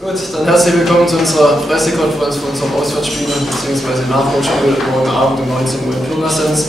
Gut, dann herzlich willkommen zu unserer Pressekonferenz für unserem Auswärtsspiel bzw. Nachholspiel morgen Abend um 19 Uhr in Pirmasens.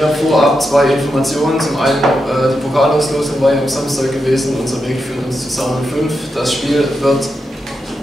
Habe vorab zwei Informationen. Zum einen, äh, die Pokalauslosung war ja am Samstag gewesen, unser Weg führt uns zusammen fünf. Das Spiel wird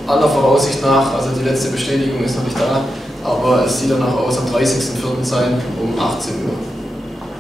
aller Voraussicht nach, also die letzte Bestätigung ist noch nicht da, aber es sieht danach aus, am 30.04. sein um 18 Uhr.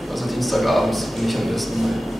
Also Dienstagabend, nicht am 1. Mai.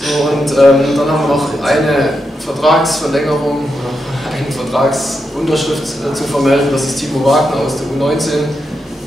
So, und ähm, dann haben wir noch eine Vertragsverlängerung oder eine Vertragsunterschrift äh, zu vermelden. Das ist Timo Wagner aus der U19.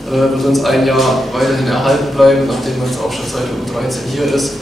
Äh, wird uns ein Jahr weiterhin erhalten bleiben, nachdem er jetzt auch schon seit der U13 hier ist.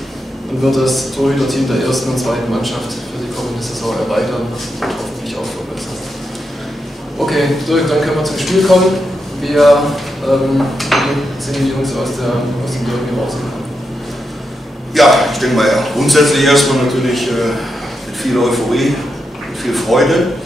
Und wird das Torhüterteam der ersten und zweiten Mannschaft für die kommende Saison erweitern und hoffentlich auch verbessern. Okay, Dirk, dann können wir zum Spiel kommen. Wir ähm, sind die Jungs aus, der, aus dem Derby rausgekommen. Denke mal, ja, grundsätzlich erstmal natürlich äh, mit viel Euphorie, mit viel Freude.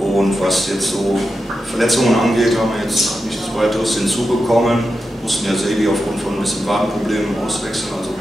Und was jetzt so Verletzungen angeht, haben wir jetzt nichts weiteres hinzubekommen. Mussten ja Sebi aufgrund von ein bisschen Wadenproblemen auswechseln. Also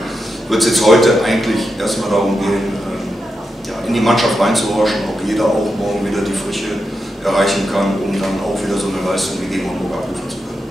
wird es jetzt heute eigentlich erstmal darum gehen, äh, ja, in die Mannschaft reinzuhorchen, ob jeder auch morgen wieder die Frische erreichen kann, um dann auch wieder so eine Leistung wie gegen Hamburg abrufen zu können.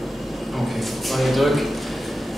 Okay, danke Dirk.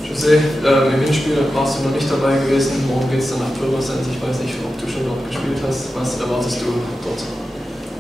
José, äh, im Hinspiel warst du noch nicht dabei gewesen. Morgen geht es dann nach Pirmasens. Ich weiß nicht, ob du schon dort gespielt hast. Was erwartest du dort?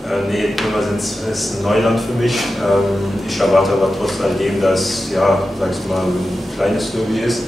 Äh, nee, Pirmasens ist ein Neuland für mich. Ähm, ich erwarte aber trotz alledem, dass, ja, sag ich mal, ein kleines Derby ist,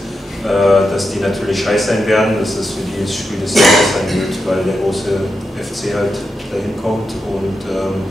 äh, dass die natürlich heiß sein werden. Das ist für die das Spiel des Jahres sein wird, weil der große FC halt dahin kommt und ähm,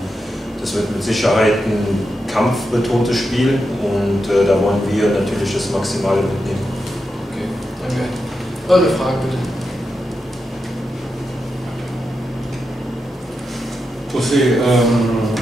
das wird mit Sicherheit ein kampfbetontes Spiel und äh, da wollen wir natürlich das Maximale mitnehmen. Okay, danke. Eure Fragen bitte. José, ähm,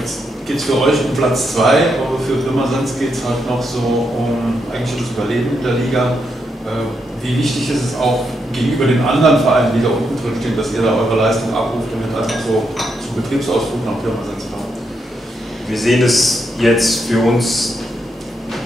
jetzt geht es für euch um Platz 2, aber für Pirmasens geht es halt noch so um eigentlich das Überleben in der Liga. Äh, wie wichtig ist es auch gegenüber den anderen Vereinen, die da unten drin stehen, dass ihr da eure Leistung abruft, damit einfach so Betriebsausflug nach Pirmasens fahren? Wir sehen es jetzt für uns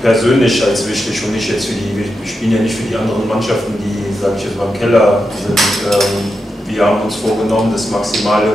persönlich als wichtig und nicht jetzt für die, wir spielen ja nicht für die anderen Mannschaften, die, sage ich jetzt mal, im Keller sind. Ähm, wir haben uns vorgenommen, das Maximale,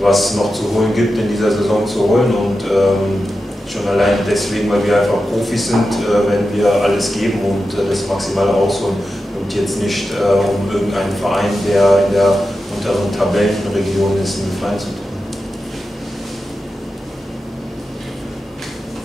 was noch zu holen gibt, in dieser Saison zu holen und ähm, schon allein deswegen, weil wir einfach Profis sind, äh, wenn wir alles geben und äh, das Maximale rausholen und jetzt nicht äh, um irgendeinen Verein, der in der unteren Tabellenregion ist, einen Gefallen zu tun.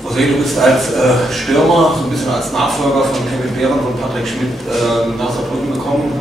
José, du bist als äh, Stürmer, so ein bisschen als Nachfolger von Kevin Behren und Patrick Schmidt äh, nach Saarbrücken gekommen,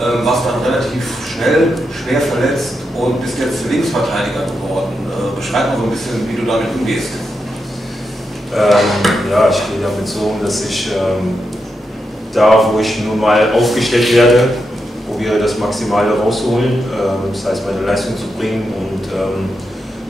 äh, warst dann relativ schnell, schwer verletzt und bist jetzt Linksverteidiger geworden. Äh, beschreib mal so ein bisschen, wie du damit umgehst. Ähm, ja, ich gehe damit so um, dass ich ähm, da, wo ich nun mal aufgestellt werde, probiere das Maximale rauszuholen, ähm, das heißt meine Leistung zu bringen und ähm,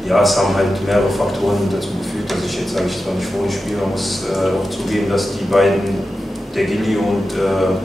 ja, es haben halt mehrere Faktoren dazu geführt, dass ich jetzt, sage ich zwar nicht vorhin spiele, man muss äh, auch zugeben, dass die beiden, der Gilly und äh,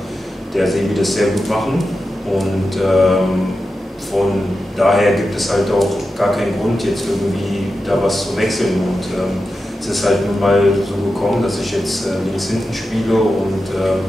der Sebi das sehr gut machen und ähm, von daher gibt es halt auch gar keinen Grund, jetzt irgendwie da was zu wechseln und ähm, es ist halt nun mal so gekommen, dass ich jetzt äh, links hinten spiele und ähm,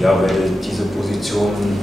ja, werde diese Position,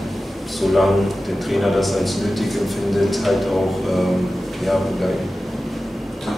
solange der Trainer das als nötig empfindet, halt auch ähm, ja, begleiten.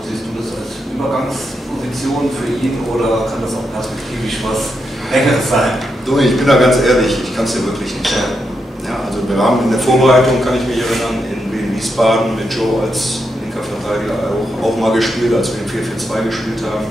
Siehst du das als Übergangsposition für ihn oder kann das auch perspektivisch was Längeres sein? Du, ich bin da ganz ehrlich, ich kann es dir wirklich nicht sagen. Ja, also wir haben in der Vorbereitung, kann ich mich erinnern, in Wien Wiesbaden mit Joe als linker Verteidiger auch, auch mal gespielt, als wir in 4-4-2 gespielt haben.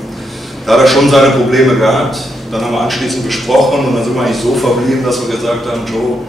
Da hat er schon seine Probleme gehabt. Dann haben wir anschließend besprochen und dann sind wir eigentlich so verblieben, dass wir gesagt haben, Joe,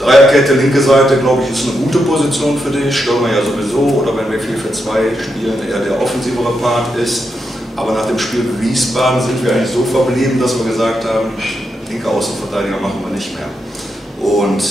Dreierkette, linke Seite, glaube ich, ist eine gute Position für dich. Wir ja sowieso, oder wenn wir 4 für 2 spielen, eher der offensivere Part ist. Aber nach dem Spiel Wiesbaden sind wir eigentlich so verblieben, dass wir gesagt haben, linke Außenverteidiger machen wir nicht mehr. Und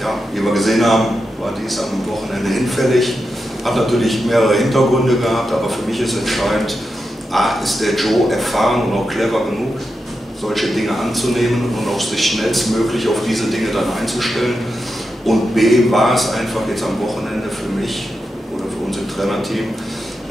ja, wie wir gesehen haben, war dies am Wochenende hinfällig. Hat natürlich mehrere Hintergründe gehabt, aber für mich ist entscheidend, A, ist der Joe erfahren und auch clever genug, solche Dinge anzunehmen und auch sich schnellstmöglich auf diese Dinge dann einzustellen. Und B war es einfach jetzt am Wochenende für mich oder für uns im Trainerteam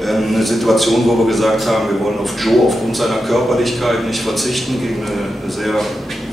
ähm, eine Situation, wo wir gesagt haben, wir wollen auf Joe aufgrund seiner Körperlichkeit nicht verzichten gegen eine, sehr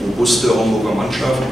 robuste Homburger Mannschaft.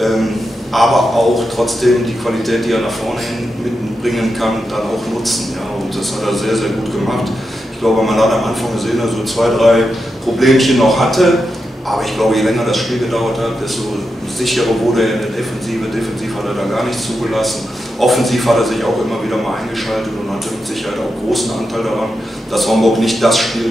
Ähm, aber auch trotzdem die Qualität, die er nach vorne hin mitbringen kann, dann auch nutzen. Ja? Und das hat er sehr, sehr gut gemacht. Ich glaube, man hat am Anfang gesehen, dass er so zwei, drei Problemchen noch hatte. Aber ich glaube, je länger das Spiel gedauert hat, desto sicherer wurde er in der Defensive. Defensiv hat er da gar nichts zugelassen. Offensiv hat er sich auch immer wieder mal eingeschaltet und hatte mit Sicherheit auch großen Anteil daran, dass Homburg nicht das Spiel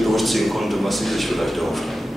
durchziehen konnte, was sie sich vielleicht erhofft haben.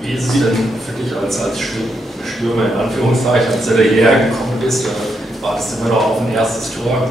Wie ist es denn für dich als, als Stürmer in Anführungszeichen, als du hierher gekommen bist? Wartest du immer noch auf ein erstes Tor?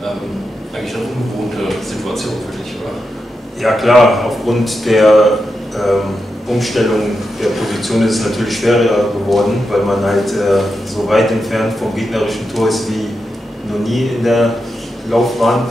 Ähm, eigentlich eine ungewohnte Situation für dich, oder? Ja klar, aufgrund der ähm, Umstellung der Position ist es natürlich schwerer geworden, weil man halt äh, so weit entfernt vom gegnerischen Tor ist wie noch nie in der Laufbahn.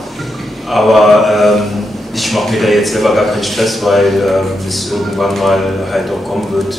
Aber ähm, ich mache mir da jetzt selber gar keinen Stress, weil ähm, es irgendwann mal halt auch kommen wird.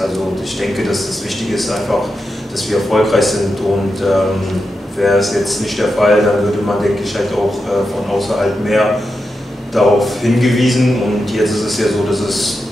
Also ich denke, dass das Wichtige ist einfach, dass wir erfolgreich sind und ähm, wäre es jetzt nicht der Fall, dann würde man, denke ich, halt auch äh, von außerhalb mehr darauf hingewiesen und jetzt ist es ja so, dass es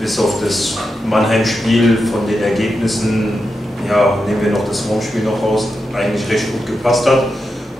bis auf das Mannheim-Spiel von den Ergebnissen, ja, nehmen wir noch das Raumspiel noch raus, eigentlich recht gut gepasst hat.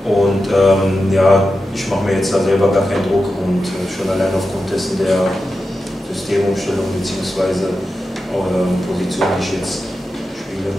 Und ähm, ja, ich mache mir jetzt da selber gar keinen Druck und äh, schon allein aufgrund dessen der Systemumstellung bzw. Äh, Position, die ich jetzt spiele.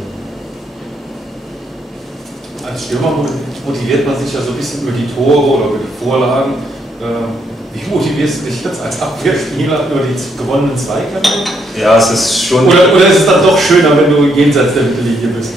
Als Stürmer motiviert man sich ja so ein bisschen über die Tore oder über die Vorlagen. Äh, wie motivierst du dich jetzt als Abwehrspieler über die gewonnenen Zweikämpfe? Ja, es ist schon. Oder, oder ist es dann doch schöner, wenn du jenseits der Mittellinie bist?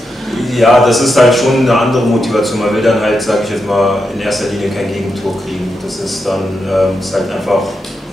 Ja, das ist halt schon eine andere Motivation. Man will dann halt, sage ich jetzt mal, in erster Linie kein Gegentor kriegen. Das ist dann ähm, ist halt einfach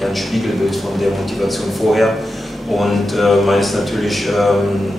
ein Spiegelbild von der Motivation vorher. Und äh, man ist natürlich ähm,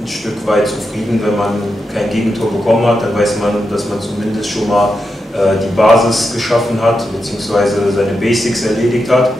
ein Stück weit zufrieden, wenn man kein Gegentor bekommen hat. Dann weiß man, dass man zumindest schon mal äh, die Basis geschaffen hat, beziehungsweise seine Basics erledigt hat.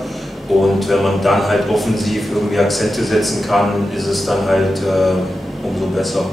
Und wenn man dann halt offensiv irgendwie Akzente setzen kann, ist es dann halt äh, umso besser.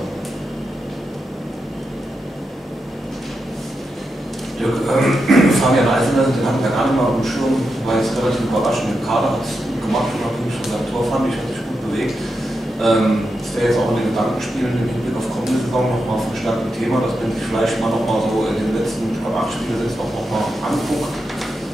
Dirk, ähm, Fabian Eisener, den hatten wir gar mal auf dem Schirm, war jetzt relativ überraschend im Kader, hat es gemacht, unabhängig von seinem Tor, fand ich, hat sich gut bewegt. Ähm, das wäre jetzt auch in den Gedankenspielen im Hinblick auf kommende Saison nochmal verstärkt ein Thema, dass man sich vielleicht mal nochmal so in den letzten acht Spielen jetzt auch nochmal anguckt.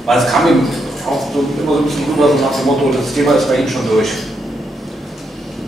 Weil es kam ihm auch so immer so ein bisschen rüber, so nach dem Motto, das Thema ist bei ihm schon durch.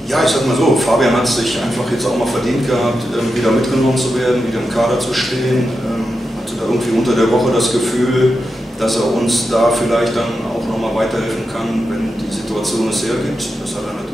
Ja, ich sag mal so, Fabian hat sich einfach jetzt auch mal verdient gehabt, ähm, wieder mitgenommen zu werden, wieder im Kader zu stehen. Ähm, hatte da irgendwie unter der Woche das Gefühl, dass er uns da vielleicht dann auch nochmal weiterhelfen kann, wenn die Situation es hergibt. Das hat er natürlich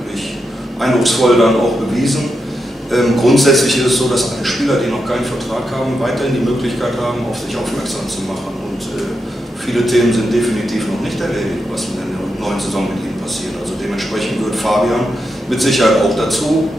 eindrucksvoll dann auch bewiesen. Ähm, grundsätzlich ist es so, dass alle Spieler, die noch keinen Vertrag haben, weiterhin die Möglichkeit haben, auf sich aufmerksam zu machen. Und äh, viele Themen sind definitiv noch nicht erledigt, was in der neuen Saison mit ihnen passiert. Also dementsprechend wird Fabian mit Sicherheit auch dazu,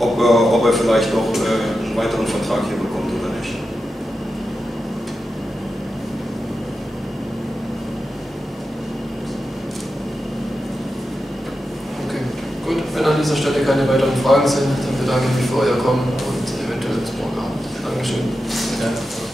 ob er, ob er vielleicht auch äh, einen weiteren Vertrag hier bekommt oder nicht. Okay, gut. Wenn an dieser Stelle keine weiteren Fragen sind, dann bedanke ich mich für euer Kommen und eventuell bis morgen Abend. Dankeschön. Ja.